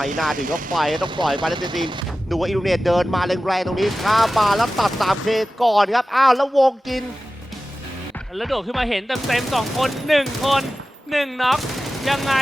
ไม่น่าถึงก็ไฟต้องปล่อยไปแล้วจริงๆดูว่าอิลูเนตเดินมาแรงๆตรงนี้ข้ามมาแล้วตัด 3K ก่อนครับ อ้าวแล้ววงกิน แล้วโดดขึ้นมาเห็นเต็มๆสองคนหนึ่งคนหนึ่งน็อกยังไง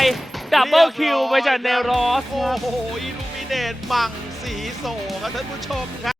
ดับเบิลคิวไปจากเนรอส โอ้โหอิลูมิเนตมังสีโสครับท่านผู้ชมครับ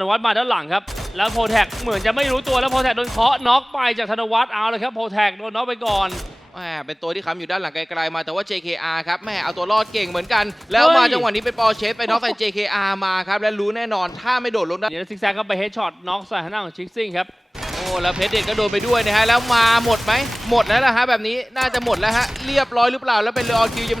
นวัฒน์มาด้านหลังครับ แล้วโพแท็กเหมือนจะไม่รู้ตัวแล้วโพแท็กโดนเคาะน็อกไปจากธนวัฒน์เอาเลยครับโพแท็กโดนน็อกไปก่อนแหมเป็นตัวที่ค้ำอยู่ด้านหลังไกลๆมาแต่ว่า JKR ครับแม่เอาตัวรอดเก่งเหมือนกัน แล้วเฮ้ยมาจังหวะนี้เป็นปอร์เชฟไปน็อกใส่ JKR มาครับและรู้แน่นอนถ้าไม่โดดลงได้เดี๋ยวซิกแซกก็ไปเฮดช็อตน็อกใส่ทางด้านของชิกซิ่งครับโอ้แล้วเพชรเด็ดก็โดนไปด้วยนะฮะแล้วมาหมดไหมหมดแล้วนะฮะแบบนี้น่าจะหมดแล้วฮะเรียบร้อยหรือเปล่าแล้วเป็นเลออนคิวยิม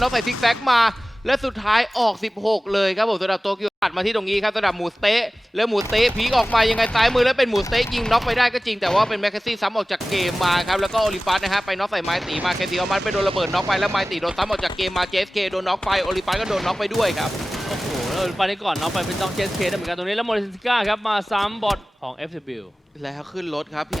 น็อกใส่ซิกแซกมา และสุดท้ายออก 16 เลยครับผมสำหรับโตเกียวตัดมาที่ตรงนี้ครับสำหรับหมูสเต๊ะแล้วหมูสเต๊ะพีกออกมายังไงซ้ายมือแล้วเป็นหมูสเต๊ะยิงน็อกไปได้ก็จริงแต่ว่าเป็นแมคคาซี่ซ้ำออกจากเกมมาครับแล้วก็โอลิมปัสนะฮะไปน็อกใส่ไม้ตีมาแคสซิอมันไปโดนระเบิดน็อกไปแล้วไม้ตีโดนซ้ำออกจากเกมมาเจสเคโดนน็อกไปโอลิมปัสก็โดนน็อกไปด้วยครับโอ้โหแล้วไปได้ก่อนน็อกไปเป็นต้องเจสเคได้เหมือนกันตรงนี้แล้วโมเดซิก้าครับมาซ้ำบอทของ FW แล้วขึ้นรถครับพี่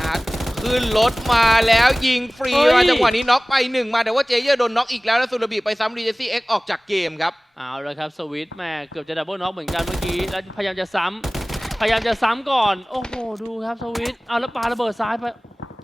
อาร์ต ขึ้นรถมาแล้วยิงฟรีเฮ้ย มาจังหวะนี้น็อกไปหนึ่งมาแต่ว่าเจเยอร์โดนน็อกอีกแล้วแล้วสุรบีไปซ้ำรีเจซี่เอ็กออกจากเกมครับ เอาละครับ สวิตช์แม่เกือบจะดับเบิลน็อกเหมือนกันเมื่อกี้ แล้วพยายามจะซ้ำพยายามจะซ้ำก่อน โอ้โห ดูครับสวิตช์เอาแล้วปาระเบิดซ้ายไป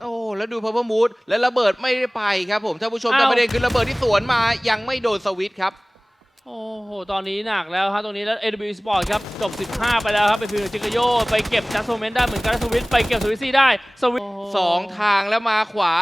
โอ้แล้วดูพาวเวอร์มูดและระเบิดไม่ได้ไปครับผมท่านผู้ชมอ้าวแต่ประเด็นคือระเบิดที่สวนมายังไม่โดนสวิตช์ครับ โอ้โห ตอนนี้หนักแล้วครับตรงนี้แล้ว AW Sport ครับ จบ 15 ไปแล้วครับ ไปฟิลจิกโย ไปเก็บจัสโซเมนได้เหมือนกันแล้วสวิตช์ไปเก็บสวิตซี่ได้สวิตช์สองทางแล้วมาขวา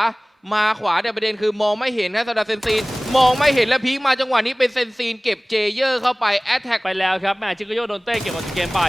มาขวาแต่ประเด็นคือมองไม่เห็นนะสำหรับเซนซีน มองไม่เห็นแล้วพีคมาจังหวะนี้เป็นเซนซีนเก็บเจเยอร์เข้าไปแอตแทกไปแล้วครับแม่จิกโยโดนเต้เก็บออกจากเกมไป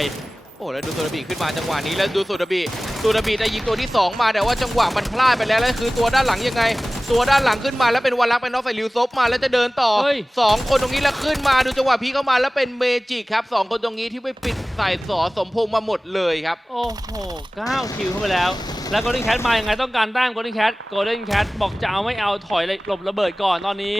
โอ้แล้วดูสุรบีขึ้นมาจังหวะนี้แล้วดูสุรบีสุรบีได้ยิงตัวที่ 2 มาแต่ว่าจังหวะมันพลาดไปแล้วแล้วคือตัวด้านหลังยังไง ตัวด้านหลังขึ้นมาแล้วเป็นวันลักษณ์เป็นน็อกใส่ลิวซบมาแล้วจะเดินต่อ เฮ้ยสองคนตรงนี้แล้วขึ้นมาดูจังหวะพีคเข้ามาแล้วเป็นเมจิกครับสองคนตรงนี้ที่ไปปิดใส่สอสมพงษ์มาหมดเลยครับ โอ้โห9คิวเข้าไปแล้ว แล้ว Golden Cat มายังไงต้องการแต้ม Golden Cat Golden Cat บอกจะเอาไม่เอาถอยเลยหลบระเบิดก่อนตอนนี้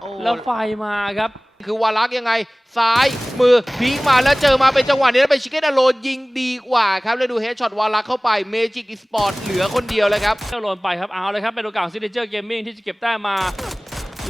โอ้แล้วไฟมาครับ คือวาลักษณ์ยังไง ซ้าย มือพีคมาแล้วเจอมาเป็นจังหวะนี้แล้วเป็นชิคเก้นอโลยิงดีกว่าครับแล้วดูเฮดช็อตวาลักษณ์เข้าไปเมจิกอีสปอร์ตเหลือคนเดียวแล้วครับก็โดนไปครับเอาเลยครับเป็นโอกาสของ Signature Gaming ที่จะเก็บแต้มมา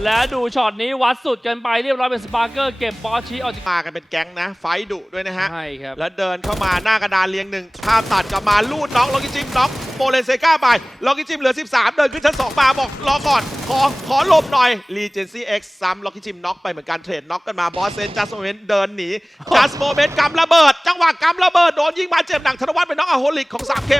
และดูช็อตนี้วัดสุดกันไปเรียบร้อยเป็นสปาร์เกอร์เก็บบอสชีออกจากมากันเป็นแก๊งนะ ไฟท์ดุด้วยนะฮะใช่ครับแล้วเดินเข้ามาหน้ากระดานเรียงหนึ่งภาพตัดกลับมาลูดน็อกล็อกกิจิมน็อก โปเลนเซกาไปล็อกกิจิมเหลือ 13 เดินขึ้นชั้น2มาบอกรอก่อน ขอขอหลบหน่อยรีเจนซี่เอ็กซ์ซ้ำล็อกกิจิมน็อกไปเหมือนกันเทรดน็อกกันมาบอสเซนจัสโมเมนต์เดินหนีจัสโมเมนต์กำระเบิด จังหวะกำระเบิดโดนยิงมาเจ็บหนักธนวัฒน์เป็นน็อกอะโฮลิกของ 3K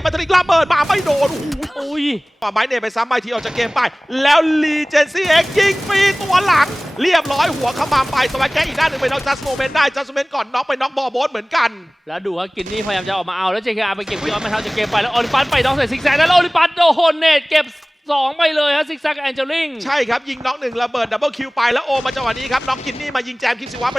มาทริกระเบิดมาไม่โดนโอ้โหอุ้ยป่าไม้เนยไปซ้ำไมทีออกจากเกมไป แล้วลีเจนซี่เอ็กยิงฟรีตัวหลัง เรียบร้อยหัวขมามไปสวัสดิ์แก้อีกด้านหนึ่งไปน็อกจัสโมเมนต์ได้จัสโมเมนต์ก่อนน็อกไปน็อกบอลโบสเหมือนกัน แล้วดูว่ากินนี่พยายามจะออกมาเอาแล้ว JKR ไปเก็บที่ออสมาเท้าจากเกมไปแล้วโอลิมปัสไปน้องใส่ซิกแซกแล้วโอลิปัสโดนเนตเก็บ 2 ไปเลยฮะซิกแซกแอนเจลิงใช่ครับ ยิงน็อกหนึ่งระเบิดดับเบิลคิวไปแล้วโอมาจังหวะนี้ครับน็อกกินนี่มายิงแจมคิซิวะไป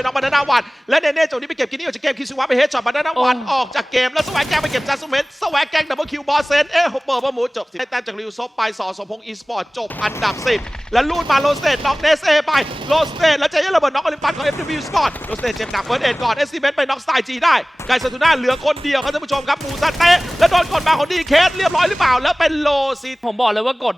น็อกบานานาวันและเนเน่จังหวะนี้ไปเก็บกินนี่ออกจากเกมคิซิวะไปเฮดช็อตบานานาวันโอ้ออกจากเกมแล้วสวัสดิ์แก้งไปเก็บจัสโมเมนต์สวัสดิ์แก้งดับเบิลคิวบอสเซนเอ๊ะเปิดประมูจบได้แต้มจากริวซบไปสอสมพงษ์อีสปอร์ตจบอันดับ 10 แล้วลูดมาโลสเตดน็อกเนสเอไปโลสเตดแล้วเจยันระเบิดน็อกโอลิมปัสของ FW Sport โลสเตดเจ็บหนักเฟิร์สเอ็ดก่อนเอสซีเมนต์ไปน็อกสไตล์จีได้ไกซาตูน่าเหลือคนเดียวครับท่านผู้ชมครับมูซาเต้แล้วโดนกดมาของดีเคสเรียบร้อยหรือเปล่าแล้วเป็นโลซิผมบอกเลยว่ากด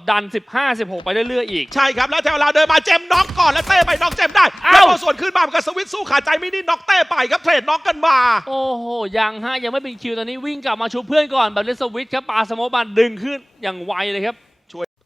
ดัน 15 16 ไปเรื่อยๆอีก ใช่ครับแล้วแถวเราเดินมาเจมน็อกก่อนแล้วเต้ไปน็อกเจมได้อ้าว แล้วพอส่วนขึ้นมามันก็สวิตช์สู้ขาดใจไม่นี่น็อกเต้ไปครับเทรดน็อกกันมา โอ้โห ยังฮะ ยังไม่เป็นคิวตอนนี้วิ่งกลับมาชุบเพื่อนก่อนแบบเลสวิตครับปาสโมบันดึงขึ้นอย่างไวเลยครับ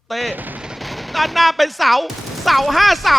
เต้ด้านหน้าเป็นเสาเสาห้าเสา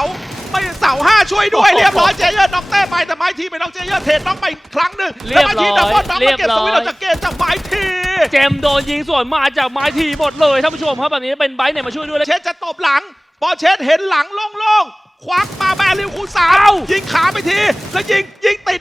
ไม่เสาห้าช่วยด้วยโอ้โหเรียบร้อยเจเยอร์น็อกเต้ไปแต่ไม้ทีไปน็อกเจเยอร์เทรดน็อกไปอีกครั้งหนึ่งเรีแล้วยบไม้ทีร้ดัอบยเบิลน็อกมาเก็บเรียบร้อยสวิตช์ออกจากเกมจากไม้ทีเจมส์โดนยิงสวนมาจากไม้ทีหมดเลยท่านผู้ชมครับแบบนี้เป็นไบร์ทเนี่ยมาช่วยด้วยแล้วเชสจะตบหลังพอเชสเห็นหลังโล่งๆควักมาแบริวคูสามเอ้ายิงขาไปทีแล้วยิงยิงติด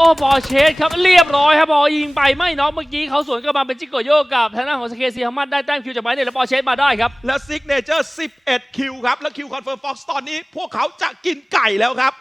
โอ้บอลเชสครับเรียบร้อยครับบอลยิงไปไม่น็อกเมื่อกี้เขาสวนกลับมาเป็นจิกโกโยกับทางด้านของสเคซีฮัมมัดได้แต้มคิวจากไม้เนี่ยแล้วบอลเชสมาได้ครับ และซิกเนเจอร์ 11 คิวครับ และคิวคอนเฟิร์มฟ็อกซ์ตอนนี้พวกเขาจะกินไก่แล้วครับ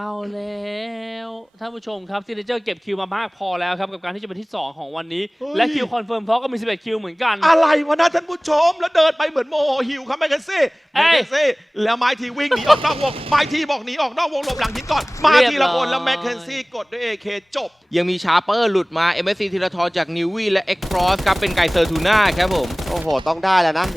เอาแล้วท่านผู้ชมครับซีเนเจอร์เก็บคิวมามากพอแล้วครับกับการที่จะเป็นที่ 2 ของวันนี้ เฮ้ย และคิวคอนเฟิร์มเพราะก็มี 11 คิวเหมือนกัน อะไรวะนะท่านผู้ชม แล้วเดินไปเหมือนโมโหหิวครับแมคเคนซี่เอ้แมคยเคนซี่แล้วไม้ทีวิ่งหนีออกนอกวงไม้ทีบอกหนีออกนอกวงหลบหลังหินก่อน มาเรียบทีละคนร้อยแล้วแมคเคนซี่กดด้วย AK จบ ยังมีชาร์เปอร์หลุดมา MSC ธีรทรจากนิววีและเอ็กครอสครับ เป็นไก่เซอร์ทูน่าครับผม โอ้โห ต้องได้แล้วนะ อ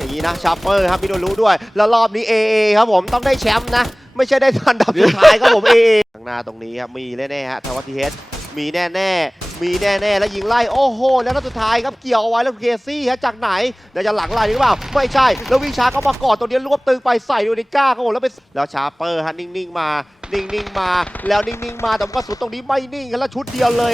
ย่างนี้นะชาร์เปอร์ครับพี่โดรู้ด้วย แล้วรอบนี้ AA ครับผมต้องได้แชมป์นะ ไม่ใช่ได้อันดับสุดท้ายครับผม AA ข้างหน้าตรงนี้ครับมีแน่ๆฮะทวัตทีเฮดมีแน่ๆมีแน่ๆแล้วยิงไล่โอ้โหแล้วนัดสุดท้ายครับเกี่ยวเอาไว้แล้วเคซี่ฮะจากไหนเดี๋ยวจะหลังไล่หรือเปล่าไม่ใช่ แล้ววิชาก็มากอดตัวนี้รวบตึงไปใส่โดนิก้าครับผมแล้วไปแล้วชาร์เปอร์ฮะนิ่งๆมา นิ่งๆมา แล้วนิ่งๆมาแต่ว่ากระสุนตรงนี้ไม่นิ่งกันแล้วชุดเดียวเลย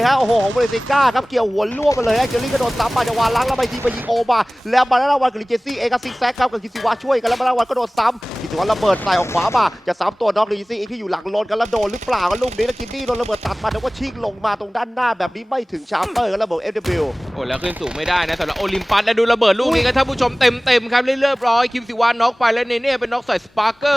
ฮะโอ้โหของเบริซิก้าครับเกี่ยวหัวล่วงมาเลยฮะเจอรี่กระโดดซ้ำมาจังหวะล้างแล้วไปทีไปยิงโอมาแล้วมาแล้ววันกับลิเจซี่เองกับซิกแซกครับกับคิซิวะช่วยกันแล้วมาแล้ววันก็โดดซ้ำคิซิวะระเบิดใส่ออกขวามาจะซ้ำตัวน็อกลิเจซี่เองที่อยู่หลังโลนกันแล้วโดนหรือเปล่ากันลูกนี้แล้วกินนี่โดนระเบิดตัดมาแล้วก็ชิงลงมาตรงด้านหน้าแบบนี้ไม่ถึงชาร์เปอร์กันระเบิด FW โอ้แล้วขึ้นสูงไม่ได้นะสำหรับโอลิมปัสและดูระเบิดลูกนี้กันท่านผู้ชมเต็มเต็มๆครับเรียบร้อยคิมซิวาน็อกไปแล้วเนเน่เป็นน็อกใส่สปาร์เกอ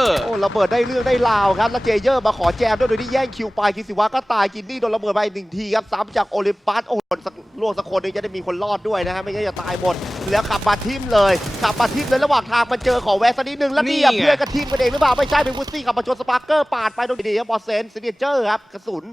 ร์โอ้ระเบิดได้เรื่องได้ราวครับแล้วเจเยอร์มาขอแจมด้วยโดยที่แย่งคิวไปคิซิวะก็ตายกินนี่โดนระเบิดไปหนึ่งทีครับซ้ำจากโอลิมปัสโอ้โหสักล่วงสักคนหนึงจะได้มีคนรอดด้วยนะฮะไม่งั้นจะตายหมด แล้วขับมาทิมเลยขับมาทิมเลยระหว่างทางมาเจอของแวสนิดนึงแล้วนี่นี่ไง เพื่อนกระทิมกันเองหรือเปล่าไม่ใช่เป็นวูซี่ขับมาชนสปาร์เกอร์ปาดไปโดนดีครับบอสเซนซิเนเจอร์ครับกระสุน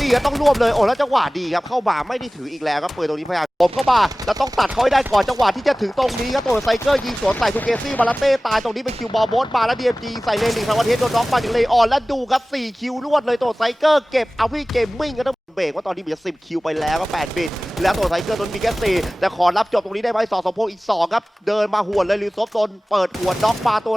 นี่ก็ต้องรวบเลยโอ้แล้วจังหวะดีครับเข้ามาไม่ได้ถืออีกแล้วครับปืนตรงนี้พยายาม มเข้ามาแล้วต้องตัดเขาให้ได้ก่อนจังหวะที่จะถึงตรงนี้ครับตัวไซเกอร์ยิงสวนใส่ทูเกซี่มาลาเต้ตายตรงนี้เป็นคิวบอลโบสมาแล้วดีเอ็มจีใส่เลนลิงทางวันเทสโดนน็อกมาจากเลออนแล้วดูครับ4คิวรวดเลยตัวไซเกอร์เก็บเอาพี่เกมมิ่งก็ต้องเบรกว่าตอนนี้มี10คิวไปแล้วก็8บิตแล้วตัวไซเกอร์โดนมีแค่สี่แต่ขอรับจบตรงนี้ได้ไหมสองสมพงอีกสองครับ เดินมาหวนเลยลิวซบโดนเปิดหัวน็อกมาตัว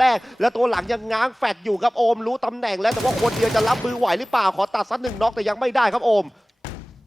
แรก แล้วตัวหลังยังง้างแฟดอยู่ครับโอมรู้ตำแหน่งแล้วแต่ว่าคนเดียวจะรับมือไหวหรือเปล่าขอตัดสักหนึ่งน็อกแต่ยังไม่ได้ครับโอม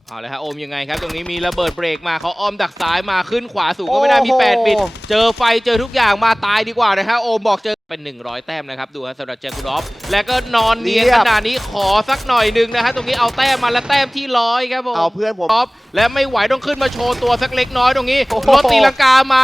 เอาเลยฮะโอมยังไงครับ ตรงนี้มีระเบิดเบรกมาเขาอ้อมดักซ้ายมาขึ้นขวาสูงก็ไม่ได้มีโอ้โห8บิตเจอไฟเจอทุกอย่างมาตายดีกว่านะฮะโอมบอกเจอเป็น 100 แต้มนะครับ ดูฮะสำหรับเจคุดอฟแล้วก็นอนเนียนเรียขบนาดนี้ขอสักหน่อยหนึ่งนะฮะตรงนี้เอาแต้มมาแล้วแต้มที่ร้อยครับผมเอาเพื่อนผมอฟและไม่ไหวต้องขึ้นมาโชว์ตัวสักเล็กน้อยตรงนี้โอ้โหรถตีลังกามา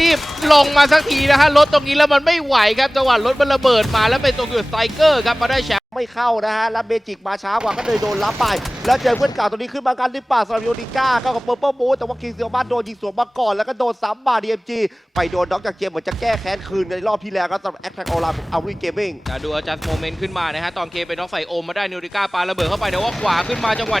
รีบๆลงมาสักทีนะฮะรถตรงนี้แล้วมันไม่ไหวครับจังหวะรถมันระเบิดมาแล้วเป็นตัวอยู่สไตรเกอร์ครับมาได้แชมป์ ไม่เข้านะฮะ แล้วเบจิกมาช้ากว่าก็เลยโดนรับไป แล้วเจอเพื่อนเก่าตัวนี้ขึ้นมากันหรือเปล่าสำหรับโยนิก้าก็กับเปอร์เปิลบูแต่ว่าคิงเซียวบ้านโดนยิงสวนมาก่อน แล้วก็โดนซ้ำมาดีเอ็มจีไปโดนน็อกจากเกมเหมือนจะแก้แค้นคืนในรอบที่แล้วก็สำหรับแอคแท็กออลาเอาวีเกมมิ่งจะดูจัดโมเมนต์ขึ้นมานะฮะ ตอนเคเป็นน็อกใส่โอมมาได้นิวริก้าปาระเบิดเข้าไปแต่ว่าขวาขึ้นมาจังหวะ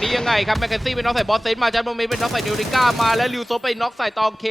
นี้ยังไงครับแมคเคนซี่เป็นน็อกใส่บอสเซนมาจัดโมเมนต์เป็นน็อกใส่นิวริก้ามาแล้วลิวโซไปน็อกใส่ตองเค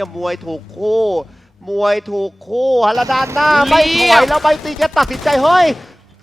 จะมวยถูกคู่มวยถูกคู่ฮะแล้วด้านหน้าไม่เรีถยบอยแล้วไม่ตีแกตัดสินใจเฮ้ย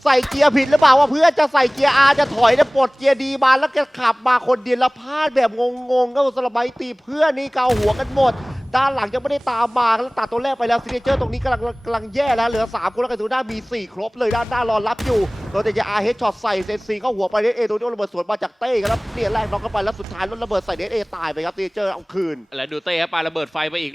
ใส่เกียร์ผิดหรือเปล่าว่าเพื่อนจะใส่เกียร์อาจะถอยแล้วปลดเกียร์ดีมาแล้วก็ขับมาคนเดียวแล้วพลาดแบบงงๆก็สลบไปตีเพื่อนนี่เกาหัวกันหมด ด้านหลังยังไม่ได้ตามมาแล้วตัดตัวแรกไปแล้วซิเนเจอร์ตรงนี้กำลังกำลังแย่แล้วเหลือ 3 คนแล้วกันตูน่ามี 4 ครบเลยด้านหน้ารอรับอยู่โดนแต่จะอาเฮดช็อตใส่เซนซีเข้าหัวไปเดเอตัวนี้ระเบิดสวนมาจากเต้ครับเนี่ยแรกน็อกเข้าไปแล้วสุดท้ายรถระเบิดใส่เดเอตายไปครับซิเนเจอร์เอาคืน และดูเต้ครับปาระเบิดไฟไปอีก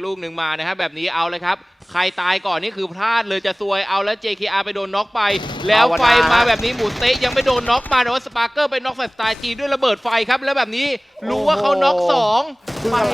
ลูกหนึ่งมานะฮะแบบนี้เอาเลยครับใครตายก่อนนี่คือพลาดเลยจะซวยเอาแล้ว JKR ไปโดนน็อกไป แล้วภาวนาไฟมาแบบนี้หมูเตะยังไม่โดนน็อกมาแต่ว่าสปาร์เกอร์ไปน็อกใส่สไตล์จีนด้วยระเบิดไฟครับแล้วแบบนี้รู้ว่าเขาน็อกสองพึ่งไปอะไร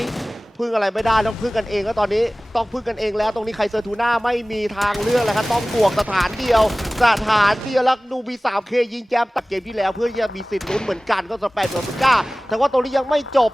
พึ่งอะไรไม่ได้ต้องพึ่งกันเองก็ตอนนี้ต้องพึ่งกันเองแล้วตรงนี้ใครเซอร์ทูน่าไม่มีทางเลือกแล้วครับต้องบวกสถานเดียว สถานเดียวแล้วดูมีสาวเคยิงแจมตัดเกมที่แล้วเพื่อที่จะมีสิทธิ์ลุ้นเหมือนกันก็สแปดเหมือนสุก้าแต่ว่าตรงนี้ยังไม่จบ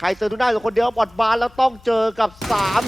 ใครเซอร์ทูน่าอยู่คนเดียวบอดบานแล้วต้องเจอกับ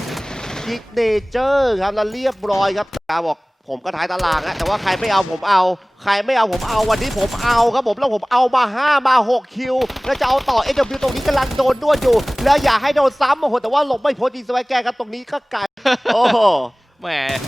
3กิกเนเจอร์ครับแล้วเรียบร้อยครับตาบอก ผมก็ท้ายตารางนะแต่ว่าใครไม่เอาผมเอา ใครไม่เอาผมเอาวันนี้ผมเอาครับผมแล้วผมเอามา 5 มา 6 คิว แล้วจะเอาต่อ SW ตรงนี้กำลังโดนด้วยอยู่ แล้วอย่าให้โดนซ้ำโอ้โหแต่ว่าหลบไม่พ้นยิงสไวแกครับตรงนี้ก็ไกลโอ้โหแหม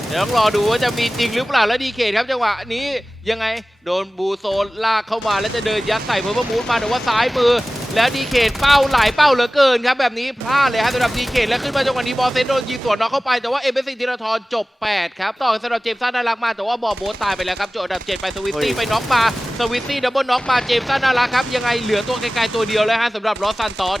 เดี๋ยวต้องรอดูว่าจะมีจริงหรือเปล่าแล้วดีเคทครับจังหวะนี้ยังไงโดนบูโซนลากเข้ามาแล้วจะเดินยัดใส่เพอร์เพอร์มูดมาแต่ว่าซ้ายมือ แล้วดีเคทเป้าหลายเป้าเหลือเกินครับแบบนี้พลาดเลยฮะสำหรับดีเคทแล้วขึ้นมาจังหวะนี้บอลเซนโดนยิงสวนน็อกเข้าไปแต่ว่าเอ็มเอสซีธีรทรจบ 8 ครับ ต่อสำหรับเจมส์ซันน่ารักมากแต่ว่าบอลโบสตายไปแล้วครับจบอันดับ 7 ไปสวิตตี้เฮ้ยไปน็อกมาสวิตตี้ดับเบิลน็อกมาเจมส์ซันน่ารักครับยังไงเหลือตัวไกลๆตัวเดียวเลยฮะสำหรับลอสซันตอสค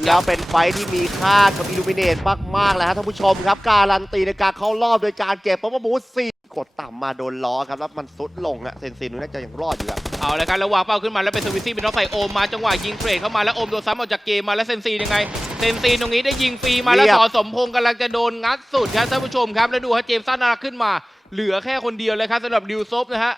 แล้รัวบเป็นไฟท์ที่มีค่ากับอิลูมิเนตมากๆแล้วฮะท่านผู้ชมครับการันตีในการเข้ารอบโดยการเก็บปั๊มบูสสี่ กดต่ำมาโดนล้อครับแล้วมันซุดลงอะเซนซินน่าจะยังรอดอยู่ครับเอาเลยครับแล้ววางเป้าขึ้นมาแล้วเป็นสวิตซี่เป็นน็อกใส่โอมมาจังหวะยิงเทรดเข้ามาแล้วโอมโดนซ้ำออกจากเกมมาแล้วเซนซียังไงเซนซีตรงนี้ได้ยิงฟรีมาแล้วเรียบสอสมพงษ์กำลังจะโดนงัดสุดครับท่านผู้ชมครับแล้วดูฮะเจมส์ซันนารักขึ้นมา เหลือแค่คนเดียวเลยครับสำหรับดิวซบนะฮะ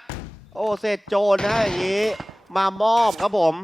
โอ้เศษโจรนะฮะอย่างนี้ มามอบครับผม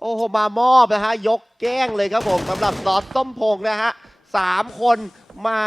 โอ้โหมามอบนะฮะยกแก้งเลยครับผมสำหรับซอสต้มพงนะฮะสามคนมา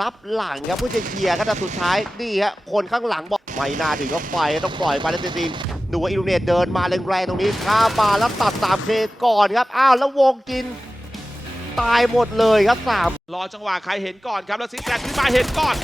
รับหลังครับผู้จะเคลียร์ครับแต่สุดท้ายนี่ฮะคนข้างหลังบอกไม่น่าถึงก็ไฟต้องปล่อยไปแล้วจริงๆดูว่าอิลูเนตเดินมาแรงๆตรงนี้ข้ามมาแล้วตัดสามเคก่อนครับอ้าวแล้ววงกินตายหมดเลยครับสามรอจังหวะใครเห็นก่อนครับแล้วซิกแซกขึ้นมาเห็นก่อน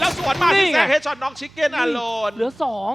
แล้วสวนมานี่ซิกแซกไงเฮดช็อตน็อกชิคเก้นอโลนเหลือสอง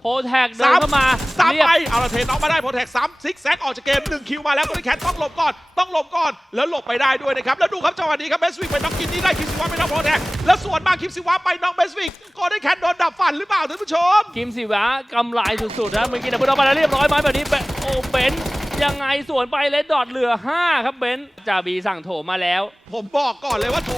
โพแท็กเดินสามเข้ามาสามเรียบไปเอาละเทน้องมาได้โปรแท็กซ้ำซิกแซกออกจากเกมหนึ่งคิวมาแล้วตัวนี้แคทต้องหลบก่อนต้องหลบก่อนแล้วหลบไปได้ด้วยนะครับแล้วดูครับจังหวะนี้ครับเบสวิกไปน็อกกินนี่ได้คิมซิวะไปน็อกโปรแท็กแล้วสวนมาคิมซิวะไปน็อกเบสวิกก็ได้แคทโดนดับฟันหรือเปล่าท่านผู้ชมกิมสิวะกำไรสุดๆนะเมื่อกี้นะเพื่อนเอาไปแล้วเรียบร้อยไหมแบบนี้เบนโอ้เบนซ์ ยังไงสวนไปเลดดอทเหลือ 5 ครับเบนซ์จ่าบีสั่งโถมาแล้ว ผมบอกก่อนเลยว่าโถ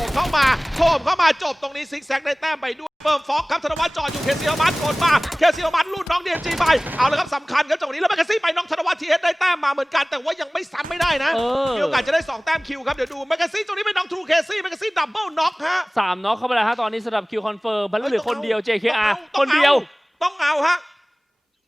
มเข้ามาโถมเข้ามาจบตรงนี้ซิกแซกได้แต้มไปด้วยเฟิร์มฟ็อกครับธนวัฒน์จอดอยู่เคซีอมัสกดมาเคซีอมัสรุ่นน้องเดียจีไปเอาเลยครับสำคัญครับจังหวะนี้แล้วแมกกาซี่ไปน้องธนวัฒน์ทีเอสได้แต้มมาเหมือนกันแต่ว่ายังไม่ซ้ำไม่ได้นะเออ มีโอกาสจะได้2แต้มคิวครับเดี๋ยวดูแมกกาซี่ตรงนี้เป็นน้องทรูเคซี่แมกกาซี่ดับเบิลน็อกฮะสามน็อกเข้าไปแล้วฮะตอนนี้สำหรับคิวคอนเฟิร์มพันเหลือคนเดียว JKR ต้คองนอาเดียว ต้องเอาฮะ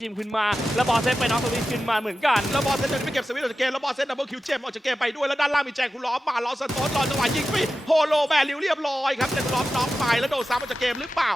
จิมขึ้นมา แล้วบอลเซตไปน็อกตรงนี้ขึ้นมาเหมือนกัน แล้วบอลเซนจะไปเก็บสวิตช์ออกจากเกมแล้วบอลเซนดับเบิลคิวเจมออกจากเกมไปด้วย แล้วด้านล่างมีแจงคุณล้อมมาล้อสโตนรอจังหวะยิงฟรีโฮโลแบริวเรียบร้อยครับแจงคุณล้อมน็อกไปแล้วโดนซ้ำออกจากเกมหรือเปล่า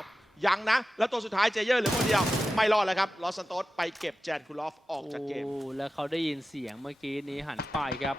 ยังนะ แล้วตัวสุดท้ายเจเยอร์เหลือคนเดียว ไม่รอดแล้วครับลอสซันโตสไปเก็บแจนคูลอฟออกจากเกมโอ้แล้วเขาได้ยินเสียงเมื่อกี้นี้หันไปครับ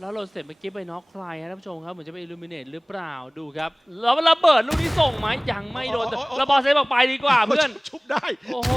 แล้วโรเสร็จเมื่อกี้ไปน็อกใครฮะท่านผู้ชมครับ เหมือนจะไปอิลูมิเนตหรือเปล่าดูครับ แล้วระเบิดลูกที่ส่งไหมยังไม่โดนโอ้โอ้โอ้แล้วบอลเซตบอกไปดีกว่าเพื่อน ชุบได้ โอ้โห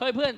เฮ้ยเพื่อน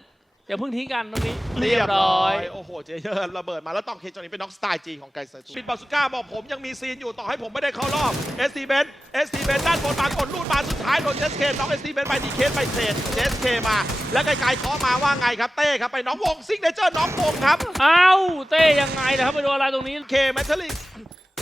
อย่าเพิ่งทิ้งกันตรงนี้เรียบร้อย โอ้โห เจเยอร์ระเบิดมาแล้วต้องเคจอนนี้เป็นน็อกสไตล์จีของไกเซอร์ปิดบาสุก้าบอกผมยังมีซีนอยู่ต่อให้ผมไม่ได้เข้ารอบเอสตีเบนเอสตีเบนด้านบนมากดลูดมาสุดท้ายโดนเจสเคน็อกเอสตีเบนไปดีเคสไปเทรดเจสเคมา แล้วไกลๆเคาะมาว่าไงครับเต้ครับไปน้องวงซิกเนเจอร์น้องวงครับ อ้าวเต้ยังไงนะครับไปโดนอะไรตรงนี้เคแมทเทอลิง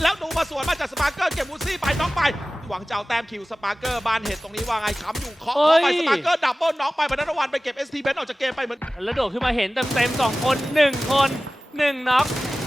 แล้วดูมาสวนมาจากสปาร์เกอร์เก็บมูซี่ไปน้องไป หวังจะเอาแต้มคิวสปาร์เกอร์บานเห็ดตรงนี้ว่าไงค้ำอยู่เคาะเอ้เคาะยไปสปาร์เกอร์ดับเบิลน้องไปบรรณวันไปเก็บเอสทีเบนออกจากเกมไปเหมือนแล้วโดดขึ้นมาเห็นเต็มๆสองคนหนึ่งคนหนึ่งน็อก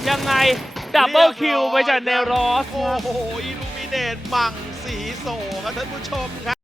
ยังไงดับเบิลคิวไปจากเนรอส โอ้โหอิลูมิเนตมังสีโสครับท่านผู้ชมครับ